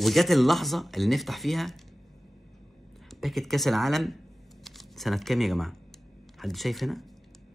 وجت اللحظة اللي نفتح فيها باكت كاس العالم سنة كام يا جماعة؟ حد شايف هنا؟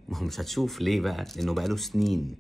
ما هو مش هتشوف ليه بقى؟ لأنه بقى له سنين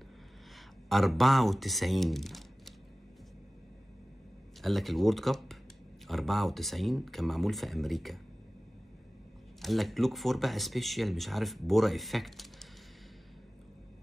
94 قال لك ال World Cup 94 كان معمول في أمريكا. قال لك look for بقى special مش عارف بورا effect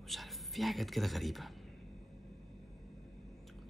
مش عارف في حاجات كده غريبة.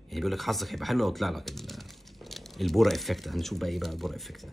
يعني بيقول لك حظك هيبقى حلو لو طلع لك البورا effect. هنشوف بقى إيه بقى البورا effect ده.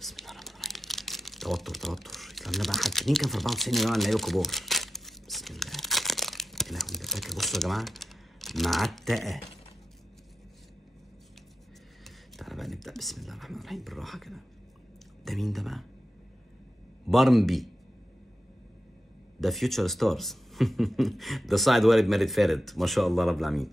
بسم الله الرحمن الرحيم. توتر توتر. يطلع بقى حد مين كان في 94 يا جماعة اللعيبة كبار بسم الله. يا لهوي ده فاكر. بصوا يا جماعة معتقة. تعالى بقى نبدأ. بسم الله الرحمن الرحيم. بالراحة كده. ده مين ده بقى؟ بارمبي ده Future Stars ده صاعد وارد مارد فارد. ما شاء الله رب العالمين.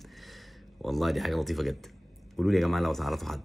والله دي حاجة لطيفة جدا. قولوا لي يا جماعة لو تعرفوا حد.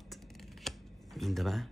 مين ده بقى؟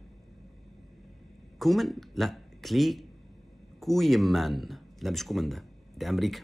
كومان؟ لا كلي كويمان. لا مش كومان ده دي أمريكا.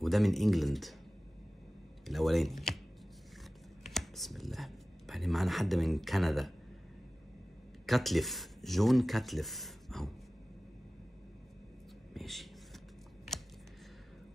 وده من England الأولاني. بسم الله. بعدين معانا حد من كندا. كاتليف جون كاتليف. أهو.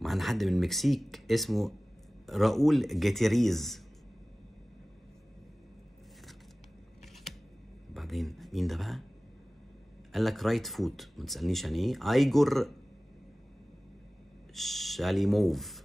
معانا حد من المكسيك اسمه راؤول جاتيريز بعدين مين ده بقى؟ قال لك right foot ما تسألنيش يعني إيه. آيجور شاليموف.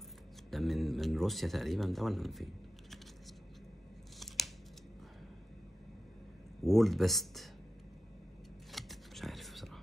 ده من من روسيا تقريبا ده ولا من فين؟ World Best مش عارف بصراحة.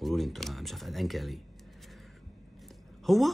قولوا لي أنتوا أنا مش عارف قلقان كده ليه. هو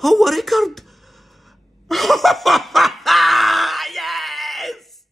هو ريكارد؟ yes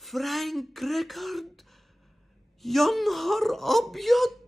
فرانك ريكارد؟ يا نهار أبيض!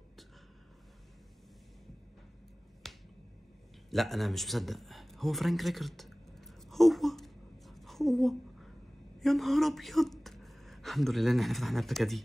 لا أنا مش مصدق. هو فرانك ريكارد؟ هو هو يا نهار أبيض! الحمد لله إن إحنا فتحنا الباكه دي.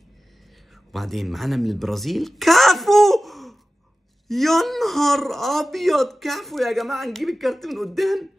وبعدين معانا من البرازيل كافو يا نهار أبيض. كافو يا جماعة نجيب الكارت من قدام.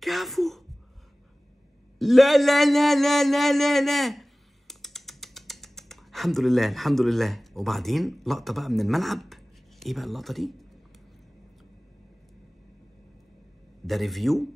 كافو لا لا لا لا لا لا لا. الحمد لله الحمد لله. وبعدين لقطة بقى من الملعب. إيه بقى اللقطة دي؟ ده ريفيو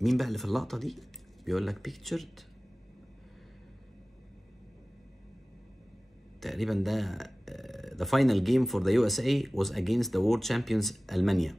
مين بقى اللي في اللقطة دي؟ بيقول لك بيكتشرد تقريبا ده the final game for the USA was against the world champions ألمانيا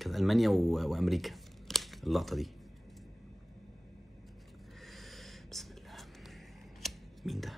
كانت ألمانيا و... وأمريكا. اللقطة دي. بسم الله. مين ده؟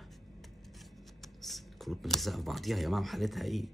الكروت ملزقة في بعضيها. يا جماعة حالتها إيه؟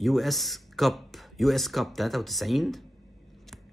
US Cup US Cup 93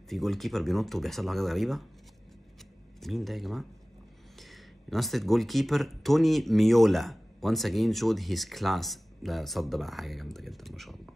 في goalkeeper بينط وبيحصل له حاجات غريبة. مين ده يا جماعة؟ goalkeeper توني ميولا once again showed his class. ده صد بقى حاجة جامدة جدا ما شاء الله.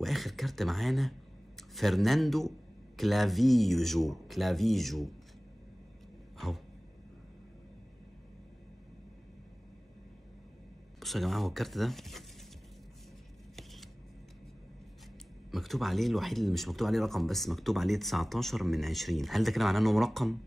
وآخر كارت معانا فرناندو كلافيجو كلافيجو. أهو. بصوا يا جماعة هو الكارت ده مكتوب عليه الوحيد اللي مش مكتوب عليه رقم بس مكتوب عليه 19 من 20 هل ده كده معناه إنه مرقم؟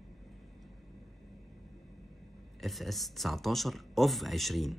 FS 19 of 20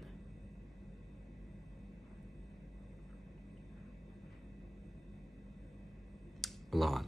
الله أعلم.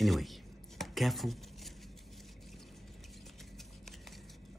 Anyway كافو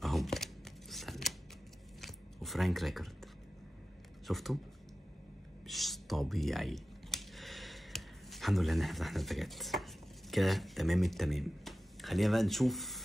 اهو استنى. وفرانك ريكارد شفتوا؟ مش طبيعي. الحمد لله إن إحنا فتحنا الباكات كده تمام التمام. خلينا بقى نشوف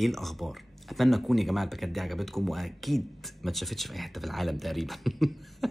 إيه الأخبار. أتمنى تكون يا جماعة الباكات دي عجبتكم وأكيد ما اتشافتش في أي حتة في العالم تقريبا.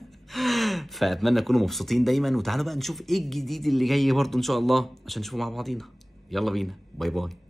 فأتمنى تكونوا مبسوطين دايما. وتعالوا بقى نشوف إيه الجديد اللي جاي برضو إن شاء الله عشان نشوفه مع بعضينا. يلا بينا. باي باي.